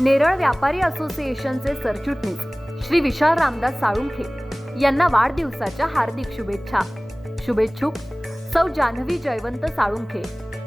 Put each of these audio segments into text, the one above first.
नेरळ व्यापारी असोसिएशनचे सरचिटणीस श्री विशाल रामदास साळुंखे यांना वाढदिवसाच्या हार्दिक शुभेच्छा. शुभेच्छुक सौ जान्हवी जयवंत साळुंखे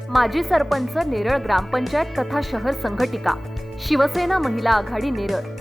माजी सरपंच नेरळ ग्रामपंचायत तथा शहर संघटिका शिवसेना महिला आघाडी नेरळ.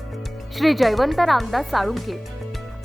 श्री जयवंत रामदास साळुंखे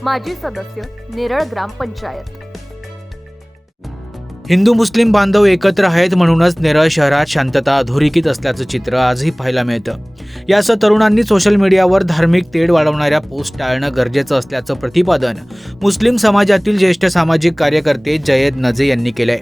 माजी सदस्य नेरळ ग्रामपंचायत हिंदू मुस्लिम बांधव एकत्र आहेत म्हणूनच नेरळ शहरात शांतता अधोरेखित असल्याचं चित्र आजही पाहायला मिळतं. यासह तरुणांनी सोशल मीडियावर धार्मिक तेढ वाढवणाऱ्या पोस्ट टाळणं गरजेचं असल्याचं प्रतिपादन मुस्लिम समाजातील ज्येष्ठ सामाजिक कार्यकर्ते जयेद नजे यांनी केलंय.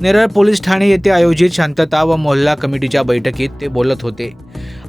नेरळ पोलीस ठाणे येथे आयोजित शांतता व मोहल्ला कमिटीच्या बैठकीत ते बोलत होते.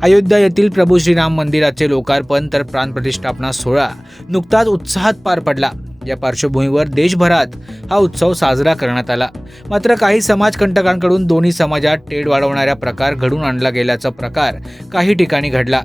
अयोध्या येथील प्रभू श्रीराम मंदिराचे लोकार्पण तर प्राणप्रतिष्ठापना सोहळा नुकताच उत्साहात पार पडला. या पार्श्वभूमीवर देशभरात हा उत्सव साजरा करण्यात आला. मात्र काही समाजकंटकांकडून दोन्ही समाजात टेड वाढवणाऱ्या प्रकार घडून आणला गेल्याचा प्रकार काही ठिकाणी घडला.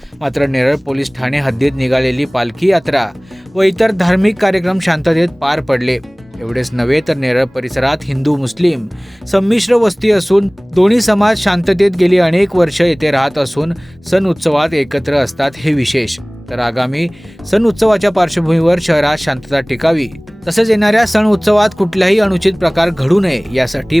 मात्र नेरळ पोलीस ठाणे हद्दीत निघालेली पालखी यात्रा व इतर धार्मिक कार्यक्रम शांततेत पार पडले. एवढेच नव्हे तर नेरळ परिसरात हिंदू मुस्लिम संमिश्र वस्ती असून दोन्ही समाज शांततेत गेली अनेक वर्ष येथे राहत असून सण उत्सवात एकत्र असतात हे विशेष. तर आगामी सण उत्सवाच्या पार्श्वभूमीवर शहरात शांतता टिकावी. तसेच येणाऱ्या सण उत्सवात कुठलाही अनुचित प्रकार घडू नये यासाठी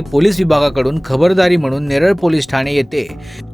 पोलीस विभागाकडून खबरदारी म्हणून नेरळ पोलीस ठाणे येथे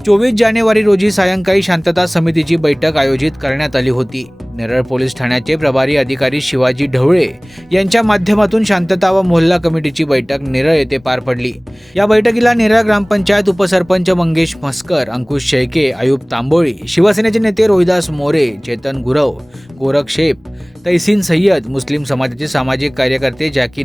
चोवीस जानेवारी रोजी सायंकाळी शांतता समितीची बैठक आयोजित करण्यात आली होती. नेरळ पोलीस ठाण्याचे प्रभारी अधिकारी शिवाजी ढवळे यांच्या माध्यमातून शांतता व मोहल्ला कमिटीची बैठक नेरळ येथे पार पडली. या बैठकीला नेरळ ग्रामपंचायत उपसरपंच मंगेश म्हस्कर अंकुश शेळके आयुब तांबोळी शिवसेनेचे नेते रोहिदास मोरे चेतन गुरव गोरख शेप तैसीन सय्यद मुस्लिम समाजाचे सामाजिक कार्यकर्ते जॅकी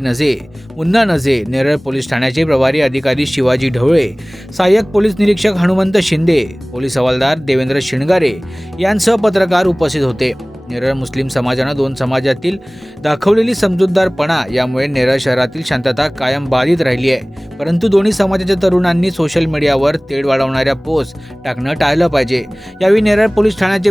नझे मुन्ना नझे नेरळ पोलीस ठाण्याचे प्रभारी अधिकारी शिवाजी ढवळे सहाय्यक पोलीस निरीक्षक हनुमंत शिंदे पोलीस हवालदार देवेंद्र शिणगारे यांसह पत्रकार उपस्थित होते. नेरळ मुस्लिम समाजानं दोन समाजातील दाखवलेली समजूतदारपणा यामुळे नेरळ शहरातील शांतता कायम बाधित राहिली आहे. परंतु दोन्ही समाजाच्या तरुणांनी सोशल मीडियावर तेढ वाढवणाऱ्या पोस्ट टाकणं टाळलं पाहिजे. यावेळी नेरळ पोलीस ठाण्याचे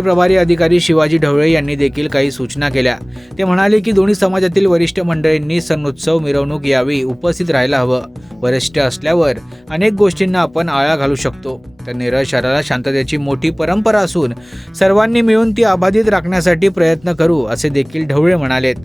प्रभारी अधिकारी शिवाजी ढवळे यांनी देखील काही सूचना केल्या. ते म्हणाले की दोन्ही समाजातील वरिष्ठ मंडळींनी सणोत्सव मिरवणूक यावेळी उपस्थित राहायला हवं. वरिष्ठ असल्यावर अनेक गोष्टींना आपण आळा घालू शकतो. तर नेरळ शहराला शांततेची मोठी परंपरा असून सर्वांनी मिळून ती अबाधित राखण्यासाठी प्रयत्न करू असे देखील ढवळे म्हणालेत.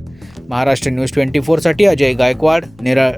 महाराष्ट्र न्यूज ट्वेंटी फोरसाठी अजय गायकवाड नेरळ.